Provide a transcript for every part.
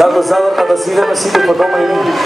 Tako zavrta da si idemo, si idemo doma i vidimo.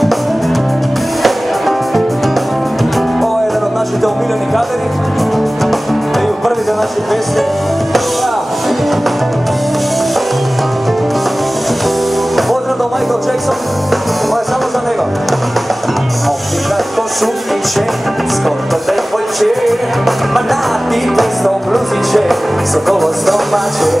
ma nati questo blusice sotto lo stomace,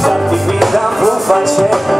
santi qui da buon facere.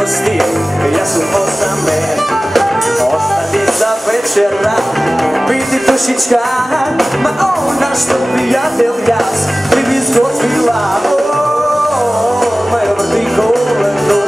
Večer na gosti, ja su osame Ostani za večera, biti tušička Ma ona što prijatelj jas, ti bi zgodila Me vrti koleno,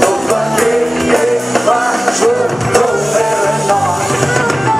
Doba je važo provereno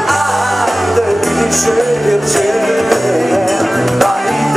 Ajde vidi šeće, pa i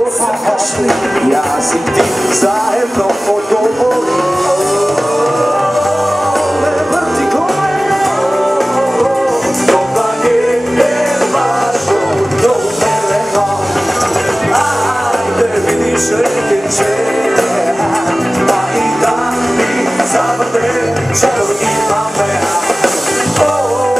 o, zakašli, ja si zajedno odgovori. Me vrti koleno, toga